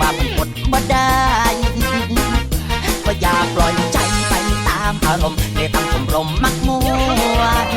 ว่ามันกดบ่ได้ ก็อย่าปล่อยใจไปตามอารมณ์เลยทำสมรมมักมวน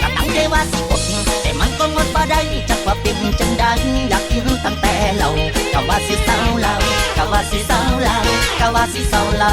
ก็ตั้งใจว่าสิอดแต่มันก็งดบ่ได้จักว่าเป็นจังใดอยากกินตั้งแต่เราก็ว่าสิเศร้าเราก็ว่าสิเศร้าเราก็ว่าสิเศร้าเรา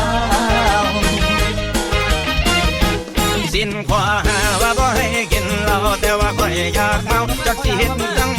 สิ้นขวาหาว่าบ่ให้กินเหล้าแต่ว่าข่อยอยากเมาจักสิเฮ็ดจัง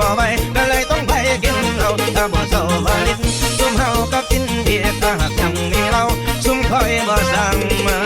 บ่ไหวก็เลยต้องไปกินเหล้าถ้าบ่เศร้าบ่ลิ้นซุ่มเฮาก็กินอียกถ้าหากยังมีเหล้าซุ่มข่อยบ่สั่งมา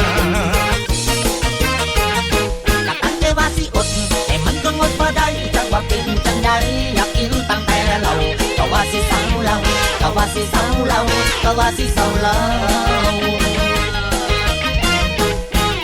ก็ตั้งใจว่าสิอดแต่มันก็งดบ่ได้จักว่าเป็นจังใดอยากกินตั้งแต่เราก็ว่าสิเศร้าเราก็ว่าสิเศร้าเราก็ว่าสิเศร้าเรา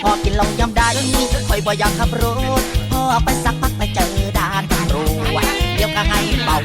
พอกินลงยำได้คอยบ่อยากขับรถพอไปสักพักไปเจอด่านตำรวจ ยวก็ให้เป่า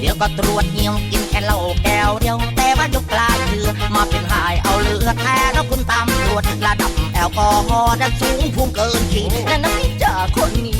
เดี๋ยวก็ตรวจเงียวกินแค่เหล้าแก้วเดียว แต่ว่ายกกลายคือมาเป็นหายเอาเลือดแท้แล้วคุณตำรวจระดับแอลกอฮอล์นั้นสูงพุ่งเกินขีดนั่นนะพี่จ่าคนนี้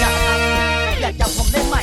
อยาอย่าจับผมได้ไหม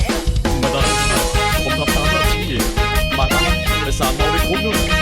มาได้ผมทำตามหน้าที่มาครับไปสามโมงในคุกนู่น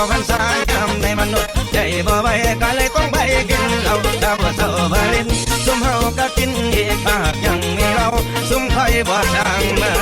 ที่ต่อพรรษายามในมนุษย์ใจบ่ไหวก็เลยต้องไปกินเหล้าถ้าบ่เศร้าบ่ลิ้นซุ่มเฮาก็กินอีกหากยังมีเหล้าซุ่มข่อยบ่สั่งมา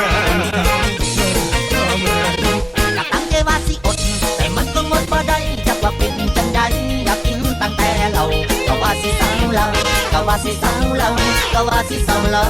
ก็ตั้งใจว่าสิอดแต่มันก็งดบ่ได้จักว่าเป็นจังใดอยากกินตั้งแต่เราก็ว่าสิเศร้าเราก็ว่าสิเศร้าเราก็ว่าสิเศร้าเรา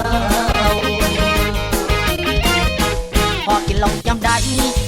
พอกินลงยำได้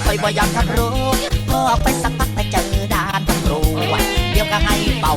คอยบ่อยากขับรู้ ออกไปสักพักไปเจอด่านตำรวจเดี๋ยวก็ให้เป่า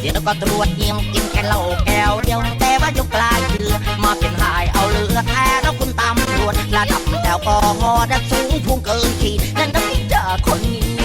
เดี๋ยวก็ตรวจเยี่ยมกินแค่เหล้าแก้วเดียวแต่ว่ายกกลายเรือมาเป็นหายเอาเรือแท้แล้วคุณตำรวจระดับแถวกอฮอดสูงพุ่งเกินขีดนั่นนะพี่จ่าคนนี้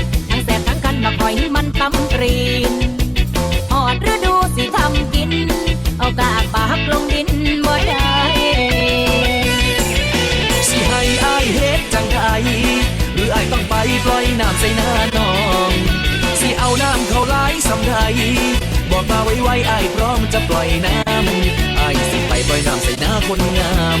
ไว้ไว้ไอ้พร้อมจะปล่อยน้ำไอ้สิไปปล่อยน้ำใส่หน้าคนงาม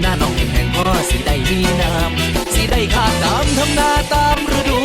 หน้าน้องแห่งแห่งพ่อสีได้มีน้ำสีได้ขาดน้ำทำนาตามฤดู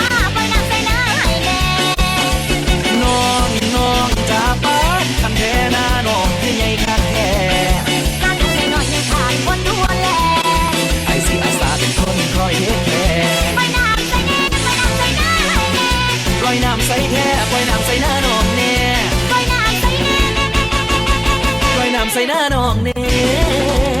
ណានងនេះ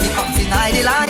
สิของสินายได้ละ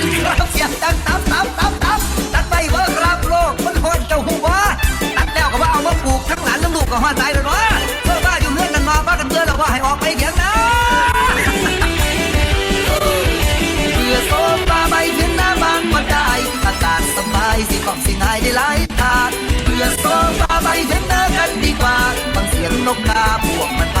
เรือสองฟ้าใบเดินเดินกันดีกว่าบางเสียงนกกาบวกมัน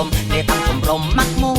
ามอารมณ์เลยตั้งชมรมมักมว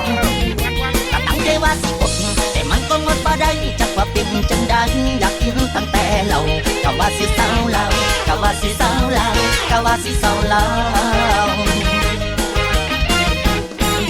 นก็ตั้งใจว่าสิอดแต่มันก็งดบ่ได้จักว่าเป็นจังใดอยากกินตั้งแต่เราก็ว่าสิเศร้าเราก็ว่าสิเศร้าเราก็ว่าสิเศร้าเรา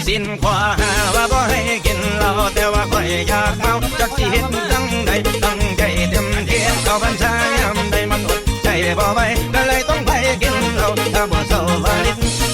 สิ้นขวาหาว่าบ่ให้กินเหล้าแต่ว่าข่อยอยากเมาจักสิเฮ็ดจังใดตั้งใจเต็มที่เข้าพรรษายามใดมันอดใจบ่ไหวก็เลยต้องไปกินเหล้าถ้าบ่เศร้าบ่ลิ้น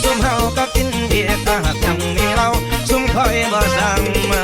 คอยบ่สั่งมา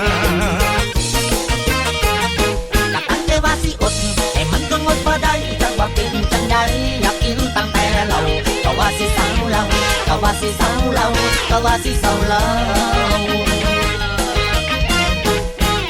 ก็ตั้งใจว่าสิอดแต่มันก็งดบ่ได้จักว่าเป็นจังใดอยากกินตั้งแต่เราก็ว่าสิเศร้าเราก็ว่าสิเศร้าเราก็ว่าสิเศร้าเรา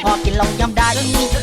พอกินลงยำได้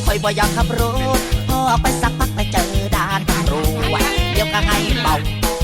คอยบ่อยากขับรถพอไปสักพักไปเจอด่านตำรวจเดี๋ยวก็ให้เป่า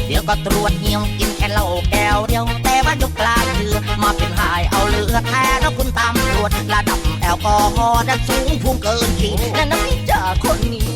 เดี๋ยวก็ตรวจเงียวกินแค่เหล้าแก้วเดียว มายกกลายคือมาเป็นหายเอาเลือดแท้แล้วคุณตำรวจระดับแอลกอฮอล์ดันสูงพุ่งเกินขีดและน้ำเจอคนนี้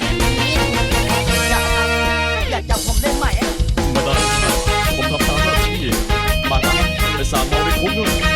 อย่าอย่าจับผมได้ไหม ไม่ได้ผมทำตามหน้าที่มาครับไปสามโมงในคุก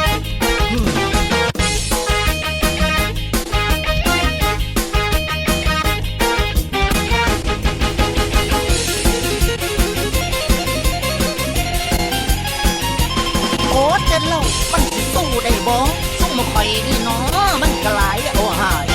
อยนี่เนาะมันกหลายโอ้หาย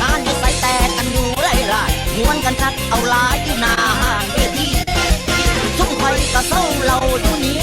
การอยู่ใส่แต่กันอยู่ไล่ไล่มวนกันทักเอาลายอยู่หน้าห้างเวทีชุ่มคอยก็เศร้าเราอยู่นี่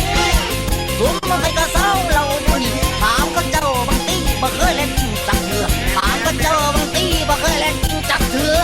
ชุ่มมันไปก็เศร้าเราอยู่นี่ถามก็เจ้าบางตีบ่เคยเล่นจักเถื่อถามก็เจ้าบางตีบ่เคยเล่นจักเถื่อ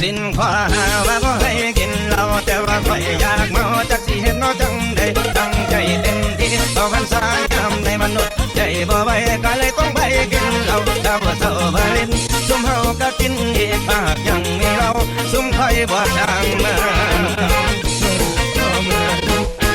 สิ้นขวาหาว่าบ่ให้กินเหล้าแต่ว่าข่อยากเมาจักสิเฮ็ดเนาะจัง ที่เข้าพรรษายามใดมนุษย์ใจบ่ไหวก็เลยต้องไปกินเหล้าถ้าบ่เศร้าบ่ลิ้นซุ่มเฮาก็กินอีกหากยังมีเราซุ่มข่อยบ่ช่างมา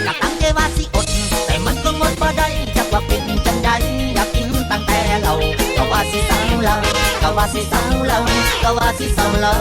ก็ตั้งใจว่าสิอดแต่มันก็งดบ่ได้จักว่าเป็นจังใดอยากกินตั้งแต่เราก็ว่าสิเศร้าเราก็ว่าสิเศร้าเราก็ว่าสิเศร้าเรา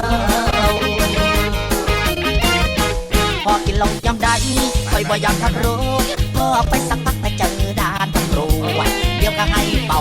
พอกินลงยำได้คอยบ่อยากขับรถพอ ไปสักพักไปเจอด่านตำรวจเดี๋ยวก็ให้เป่า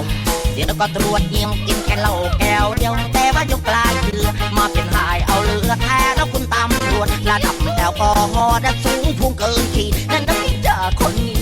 เดี๋ยวก็ตรวจเยี่ยมกินแค่เหล้าแก้วเดียวแต่ว่ายกลายเรือมาเป็นหายเอาเรือแท้แล้วคุณตำรวจระดับแอลกอฮอล์ดัสูงพุ่งเกินขีดนั่นน้ำเจอคนนี้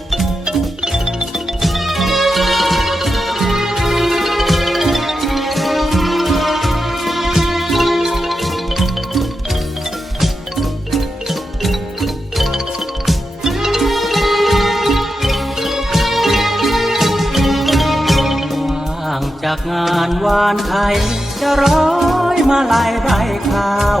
จากงานวานไทย จะร้อยมาลายใบข้าว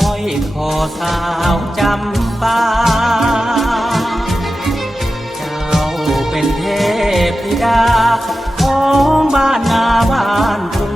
ห้อยคอสาวจำปา เจ้าเป็นเทพธิดา ของบ้านนาบ้านทุ่ง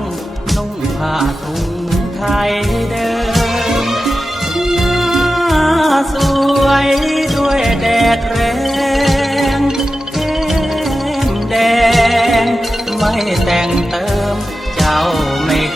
นุ่งผ้าถุงไทยเดิมหน้าสวยด้วยแดดแรงแก้มแดงไม่แต่ง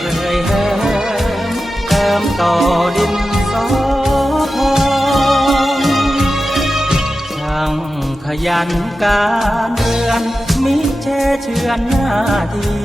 เคยเหิมเติมต่อดินสอทองช่างขยันการเรือนมิเช่เชือนหน้าที่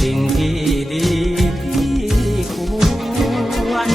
สิ่งที่ดีที่ควร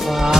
เฝ้า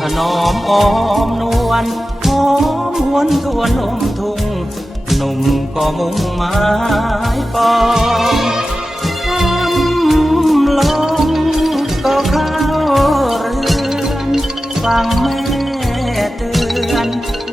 ถนอมอ้อมนวลหอมหวนทวนลมทุ่งหนุ่มก็มุ่งหมายปอง ฟังแม่เตือน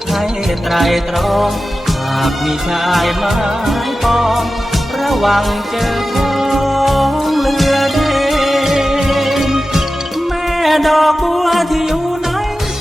ให้ไตรตรอง หากมีชายไม้ปอง ระวังเจอของเรือเด่นแม่ดอกบัวที่อยู่ใน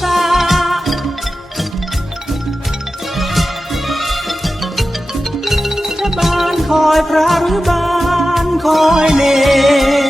สาจะบ้านคอยพระหรือบ้านคอยเนรถ้า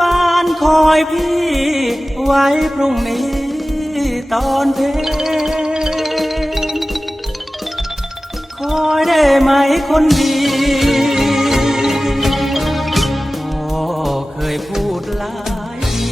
บ้านคอยพี่ไว้พรุ่งนี้ตอนเพลงคอยได้ไหมคนดีโอ้เคยพูดหลายที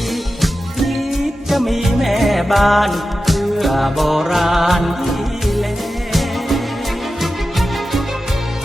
คิดจะมีแม่บ้านเพื่อโบราณที่เล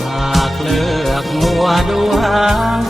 หากเลือกมัวดูหาง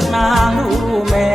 กนางดูแม่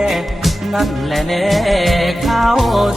นั่นแหละแน่เข้า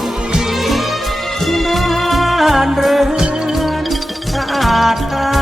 ทีบ้านเรือนสะอาดตา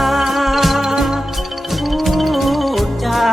พูดจา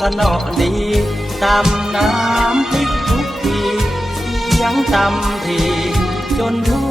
สนอดีตำน้ำพริกทุกทีเสียงตำทีจนทุ่ง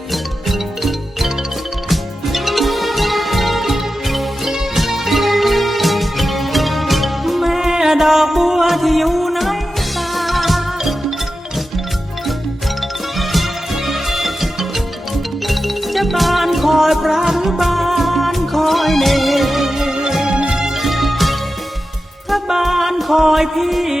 พี่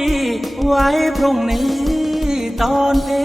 ไว้พรุ่งนี้ตอนเพล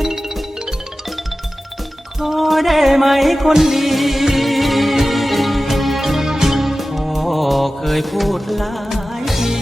งคอได้ไหมคนดีโอ้เคยพูดหลายที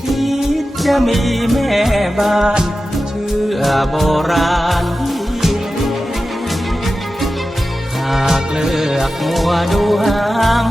คิดจะมีแม่บ้าน เชื่อโบราณที่เลหากเลือกมัวดูหาง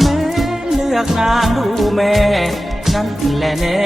แม่เลือกนางดูแม่ นั่นแหละแน่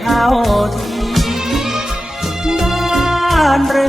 เข้าทีบ้านเรื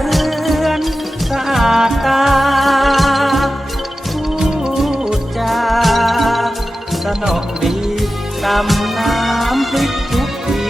อนสะอาดตาพูดจาสนอดีตำน้ำพริกทุกที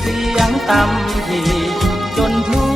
เสียงตำทีจนทุ่